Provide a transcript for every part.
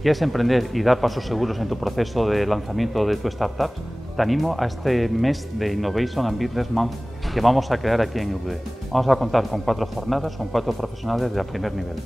¿Quieres emprender y dar pasos seguros en tu proceso de lanzamiento de tu startup? Te animo a este mes de Innovation and Business Month que vamos a crear aquí en UD. Vamos a contar con cuatro jornadas con cuatro profesionales de primer nivel.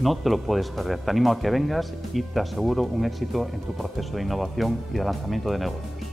No te lo puedes perder. Te animo a que vengas y te aseguro un éxito en tu proceso de innovación y de lanzamiento de negocios.